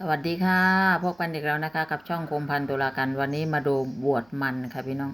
สวัสดีค่ะ พบกันอีกแล้วนะคะ กับช่องคมพันตุลากันวันนี้มาดูบวชมันค่ะพี่น้อง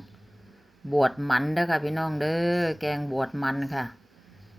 บวชมันเด้อค่ะ พี่น้องเด้อแกงบวชมันค่ะ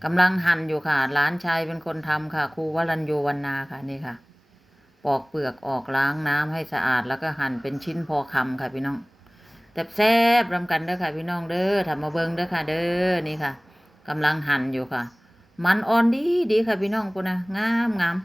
กำลังหั่นอยู่ค่ะหลานชายเป็นคนทำค่ะครูวรัญโยวันนาค่ะนี่ค่ะ ปอกเปลือกออกล้างน้ำให้สะอาดแล้วก็หั่นเป็นชิ้นพอคำค่ะพี่น้องแต่แซ่บรำกันเด้อค่ะ พี่น้องเด้อทำมาเบิ้งเด้อค่ะ เด้อนี่ค่ะกำลังหั่นอยู่ค่ะ มันอ่อนดีดีค่ะพี่น้องกูนะงามงาม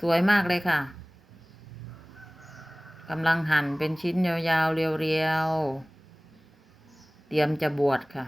สวยมากเลยค่ะกำลังหั่นเป็นชิ้นยาวๆ เรียวๆ เตรียมจะบวชค่ะ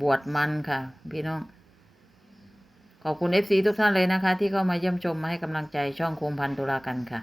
บวชมันค่ะ พี่น้อง ขอบคุณเอฟซีทุกท่านเลยนะคะ ที่เข้ามาเยี่ยมชมมาให้กำลังใจช่องโคมพันตุลากันค่ะ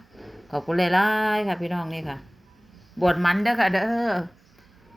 ขอบคุณเลยล่ายๆค่ะ พี่น้องนี่ค่ะ บวชมันเด้อค่ะ เด้อ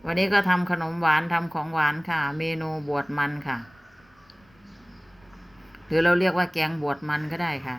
วันนี้ก็ทำขนมหวานทำของหวานค่ะ เมนูบวชมันค่ะ หรือเราเรียกว่าแกงบวชมันก็ได้ค่ะ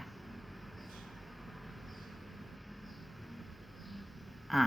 อะ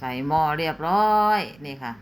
ใส่หม้อเรียบร้อยนี่ค่ะ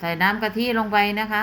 ใส่น้ำกะทิลงไปนะคะ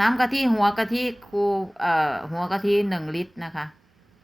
น้ำกะทิหัวกะทิคูเอ่อหัวกะทิหนึ่งลิตรนะคะ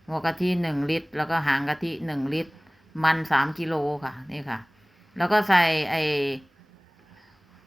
หัวกะทิหนึ่งลิตร แล้วก็หางกะทิหนึ่งลิตร มันสามกิโลค่ะนี่ค่ะ แล้วก็ใส่ไอ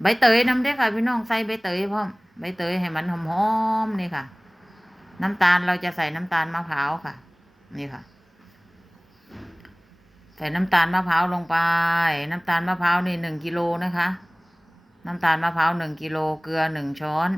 ใบเตยน้ำเด้อค่ะพี่น้องใส่ใบเตยพร้อมใบเตยให้มันหอมๆนี่ค่ะ น้ำตาลเราจะใส่น้ำตาลมะพร้าวค่ะ นี่ค่ะ ใส่น้ำตาลมะพร้าวลงไป น้ำตาลมะพร้าวนี่หนึ่งกิโลนะคะ น้ำตาลมะพร้าวหนึ่งกิโล เกลือหนึ่งช้อน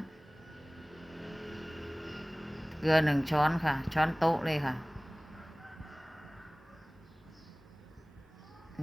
เกลือหนึ่งช้อนค่ะ ช้อนโต๊ะเลยค่ะ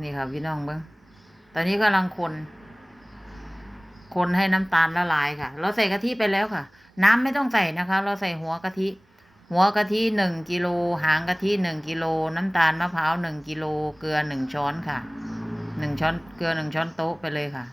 นี่ค่ะพี่น้องเบิ้งตอนนี้กำลังคน คนให้น้ำตาลละลายค่ะ เราใส่กะทิไปแล้วค่ะ น้ำไม่ต้องใส่นะคะ เราใส่หัวกะทิ หัวกะทิหนึ่งกิโล หางกะทิหนึ่งกิโล น้ำตาลมะพร้าวหนึ่งกิโล เกลือหนึ่งช้อนค่ะ หนึ่งช้อนเกลือหนึ่งช้อนโต๊ะไปเลยค่ะ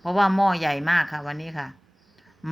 เพราะว่าหม้อใหญ่มากค่ะ วันนี้ค่ะ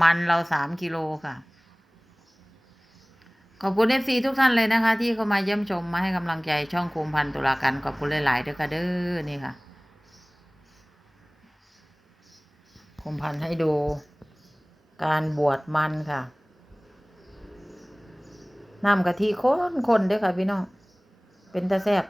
มันเราสามกิโลค่ะ ขอบคุณเอฟซีทุกท่านเลยนะคะ ที่เข้ามาเยี่ยมชมมาให้กำลังใจช่องโคมพันตุลากันขอบคุณหลายๆด้วยค่ะเด้อนี่ค่ะโคมพันให้ดู การบวชมันค่ะ น้ำกะทิข้นคนๆเด้อค่ะ พี่น้อง เป็นตาแซบ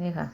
นี่ค่ะ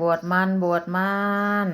บวชมันบวชมัน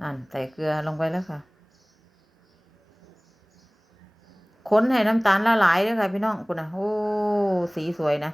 นั่นใส่เกลือลงไปแล้วค่ะ ค้นให้น้ำตาลละลายด้วยค่ะพี่น้องคุณนะโอ้สีสวยนะ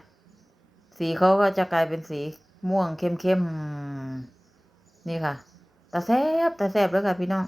สีเขาก็จะกลายเป็นสีม่วงเข้มๆนี่ค่ะ ตาแซบตาแซบแล้วค่ะพี่น้อง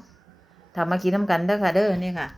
ทำมากินน้ำกันเด้อค่ะ เด้อนี่ค่ะ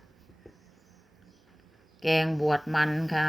แกงบวชมันค่ะ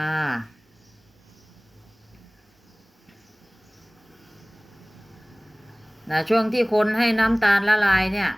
นะช่วงที่คนให้น้ำตาลละลายเนี่ย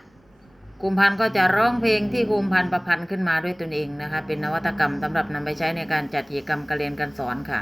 กุมพันก็จะร้องเพลงที่กุมพันประพันธ์ขึ้นมาด้วยตนเองนะคะ เป็นนวัตกรรมสำหรับนำไปใช้ในการจัดกิจกรรมการเรียนการสอนค่ะ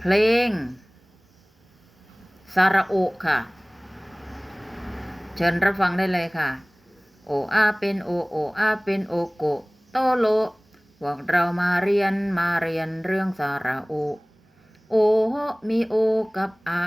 เพลง สาระโอค่ะ ชิญรับฟังได้เลยค่ะ โออาเป็นโอโออาเป็นโอโกโตโลพวกเรามาเรียนมาเรียนเรื่องสาระโอ โอมีโอกับอะ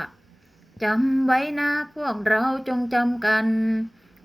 จำไว้นะพวกเราจงจำกัน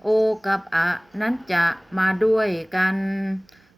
โอกับอะนั้นจะมาด้วยกัน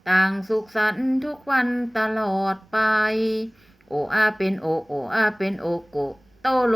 ต่างสุขสันต์ทุกวันตลอดไป โออาเป็นโอโออาเป็นโอโกโตโล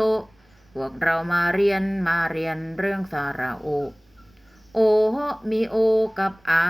วกเรามาเรียนมาเรียนเรื่องสาระโอ โอมีโอกับอะ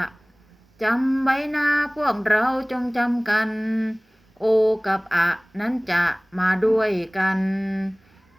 จำไว้นะพวกเราจงจำกัน โอกับอะนั้นจะมาด้วยกัน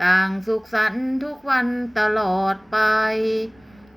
ต่างสุขสันต์ทุกวันตลอดไป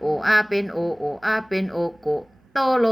โออาเป็นโอโออาเป็นโอโกโตโล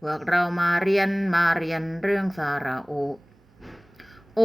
พวกเรามาเรียนมาเรียนเรื่องสาระโอ โอ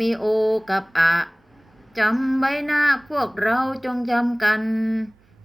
มีโอกับอะ จำไว้นะพวกเราจงจำกัน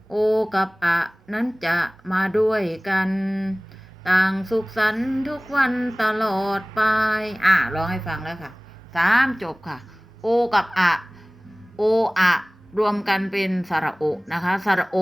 โอกับอะนั้นจะมาด้วยกัน ต่างสุขสันต์ทุกวันตลอดไป อะร้องให้ฟังแล้วค่ะสามจบค่ะ โอกับอะโออะรวมกันเป็นสระโอนะคะสระโอ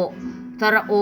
สระโอ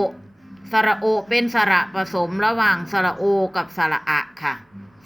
สระโอเป็นสระผสมระหว่างสระโอกับสระอะค่ะ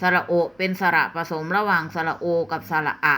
สระโอเป็นสระผสมระหว่างสระโอกับสระอะ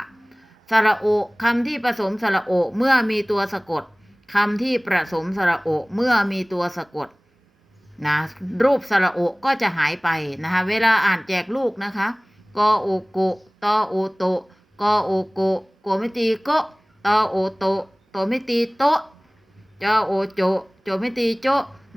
สระโอคำที่ผสมสระโอเมื่อมีตัวสะกดคำที่ผสมสระโอเมื่อมีตัวสะกดนะรูปสระโอก็จะหายไปนะคะเวลาอ่านแจกลูกนะคะกโอโกตโอโตกโอโกโกไม่ตีโกตโอโตโตไม่ตีโตจโอโจโจไม่ตีโจ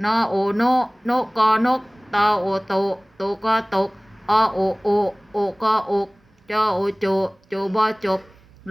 นโอโนโนกอนกตโอโตโตก็ตกอโอโอโอก็อกจโอโจโจบอจบ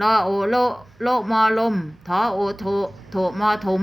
ลอโอโลโลมอลมทอโอโทโถมอถม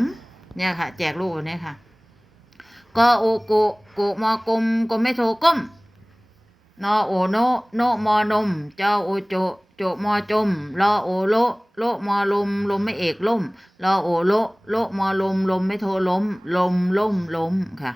เนี่ยค่ะ แจกลูกเนี่ยค่ะกอโอโกโกมอกลมกลมไม่โทก้มนอโอโนโนมอนมเจ้าโอโจโจมอจมลอโอโลโลมอลมลมไม่เอกล่มลอโอโลโลมอลมลมไม่โทล้มลมล่มล้มค่ะ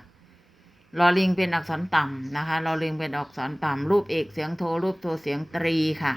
ลอลิงเป็นอักษรต่ำนะคะลอลิงเป็นอักษรต่ำรูปเอกเสียงโทรูปโทเสียงตรีค่ะ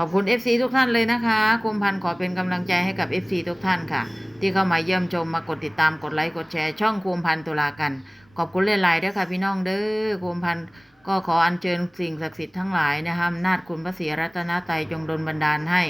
ขอบคุณ FC ทุกท่านเลยนะคะคุมพันขอเป็นกำลังใจให้กับ FC ทุกท่านค่ะ ที่เข้ามาเยี่ยมชมมากดติดตามกดไลค์กดแชร์ช่องคุมพันตุลากัน ขอบคุณหลายๆด้วยค่ะพี่น้องเด้อคุมพันก็ขออัญเชิญสิ่งศักดิ์สิทธิ์ทั้งหลายนะคะอำนาจคุณพระศรีรัตนตรัยจงดลบันดาลให้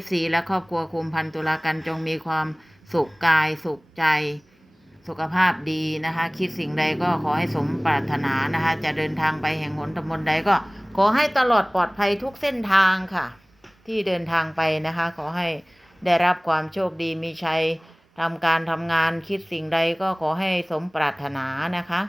FC และครอบครัวคุมพันตุลากันจงมีความสุขกายสุขใจ สุขภาพดีนะคะ คิดสิ่งใดก็ขอให้สมปรารถนานะคะ จะเดินทางไปแห่งหนตำบลใดก็ ขอให้ตลอดปลอดภัยทุกเส้นทางค่ะ ที่เดินทางไปนะคะ ขอให้ได้รับความโชคดีมีชัยทำการทำงานคิดสิ่งใดก็ขอให้สมปรารถนานะคะ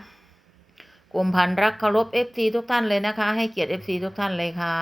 กลุ่มพันรักเคารพ FC ทุกท่านเลยนะคะ ให้เกียรติ FC ทุกท่านเลยค่ะ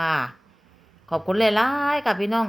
ขอบคุณเลยล่ายๆกับพี่น้อง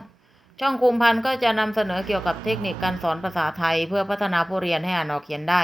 ช่องคุมพันก็จะนำเสนอเกี่ยวกับเทคนิคการสอนภาษาไทย เพื่อพัฒนาผู้เรียนให้อ่านออกเขียนได้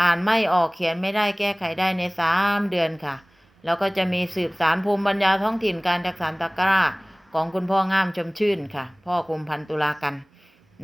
อ่านไม่ออกเขียนไม่ได้แก้ไขได้ในสามเดือนค่ะ แล้วก็จะมีสืบสารภูมิปัญญาท้องถิ่นการจักสารตะกร้าของคุณพ่องามชมชื่นค่ะ พ่อคุมพันตุลากัน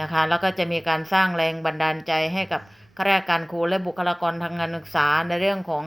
นะคะ แล้วก็จะมีการสร้างแรงบันดาลใจให้กับข้าราชการครูและบุคลากรทางการศึกษาในเรื่องของ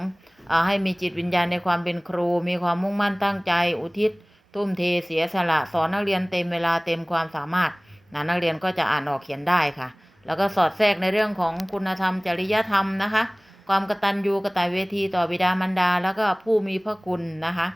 อให้มีจิตวิญญาณในความเป็นครู มีความมุ่งมั่นตั้งใจ อุทิศ ทุ่มเทเสียสละสอนนักเรียนเต็มเวลาเต็มความสามารถนะนักเรียนก็จะอ่านออกเขียนได้ค่ะ แล้วก็สอดแทรกในเรื่องของคุณธรรมจริยธรรมนะคะ ความกตัญญูกตเวทีต่อบิดามารดา แล้วก็ผู้มีพระคุณนะคะ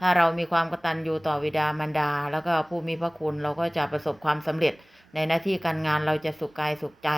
ถ้าเรามีความกตัญญูต่อบิดามารดา แล้วก็ผู้มีพระคุณเราก็จะประสบความสำเร็จ ในหน้าที่การงานเราจะสุขกายสุขใจ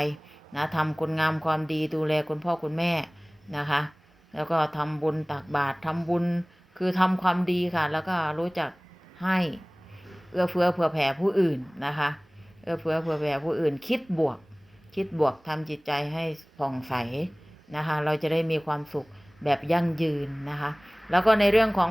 นะทำคุณงามความดีดูแลคุณพ่อคุณแม่นะคะ แล้วก็ทำบุญตักบาตรทำบุญคือทำความดีค่ะ แล้วก็รู้จักให้เอื้อเฟื้อเผื่อแผ่ผู้อื่นนะคะ เอื้อเฟื้อเผื่อแผ่ผู้อื่นคิดบวก คิดบวกทำจิตใจให้ผ่องใส นะคะ เราจะได้มีความสุขแบบยั่งยืนนะคะ แล้วก็ในเรื่องของ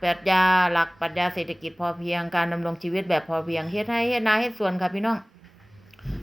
ปรัชญาหลักปรัชญาเศรษฐกิจพอเพียงการดำรงชีวิตแบบพอเพียงเฮ็ดให้เฮ็ดนาเฮ็ดสวนค่ะพี่น้อง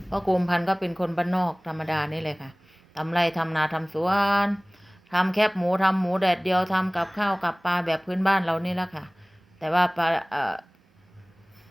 เพราะกรมพันธ์ก็เป็นคนบ้านนอกธรรมดานี่เลยค่ะทำไรทำนาทำสวนทำแคบหมูทำหมูแดดเดียวทำกับข้าวกับปลาแบบพื้นบ้านเรานี่แหละค่ะ แต่ว่าปลาเอ่อ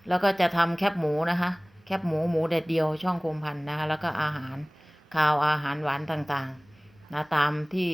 แล้วก็จะทำแคบหมูนะคะ แคบหมูหมูแดดเดียวช่องโคมพันธ์นะคะแล้วก็อาหารข้าวอาหารหวานต่างๆ นะตามที่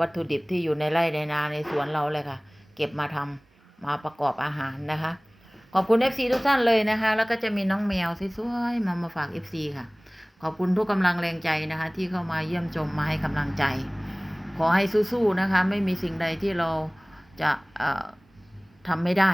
วัตถุดิบที่อยู่ในไร่ในนาในสวนเราเลยค่ะ เก็บมาทำมาประกอบอาหารนะคะ ขอบคุณ FC ทุกท่านเลยนะคะ แล้วก็จะมีน้องแมวสวยๆมามาฝาก FC ค่ะ ขอบคุณทุกกำลังแรงใจนะคะ ที่เข้ามาเยี่ยมชมมาให้กำลังใจ ขอให้สู้ๆนะคะ ไม่มีสิ่งใดที่เราจะทำไม่ได้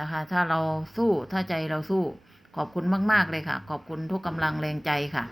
นะคะ ถ้าเราสู้ถ้าใจเราสู้ ขอบคุณมาก ๆ เลยค่ะ ขอบคุณทุกกำลังแรงใจค่ะ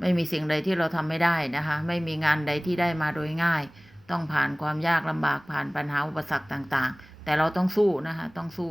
ไม่มีสิ่งใดที่เราทำไม่ได้นะคะ ไม่มีงานใดที่ได้มาโดยง่าย ต้องผ่านความยากลำบากผ่านปัญหาอุปสรรคต่างๆ แต่เราต้องสู้นะคะ ต้องสู้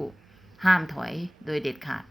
ห้ามถอยโดยเด็ดขาด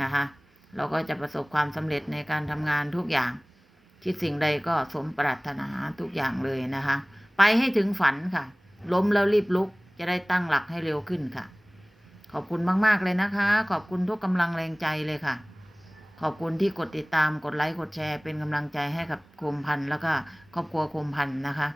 นะคะ เราก็จะประสบความสำเร็จในการทำงานทุกอย่าง คิดสิ่งใดก็สมปรารถนาทุกอย่างเลยนะคะ ไปให้ถึงฝันค่ะ ล้มแล้วรีบลุกจะได้ตั้งหลักให้เร็วขึ้นค่ะ ขอบคุณมาก ๆ เลยนะคะ ขอบคุณทุกกำลังแรงใจเลยค่ะ ขอบคุณที่กดติดตามกดไลค์กดแชร์ เป็นกำลังใจให้กับโคมพันธ์แล้วก็ครอบครัวโคมพันธ์นะคะ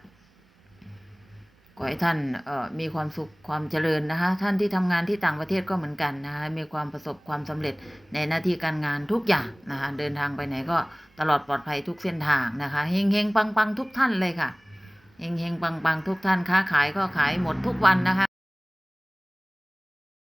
ขอให้ท่านมีความสุขความเจริญนะคะท่านที่ทำงานที่ต่างประเทศก็เหมือนกันนะคะมีความประสบความสำเร็จในหน้าที่การงานทุกอย่างนะคะเดินทางไปไหนก็ตลอดปลอดภัยทุกเส้นทางนะคะเฮงเฮงปังปังทุกท่านเลยค่ะเฮงเฮงปังปังทุกท่านค้าขายก็ขายหมดทุกวันนะคะ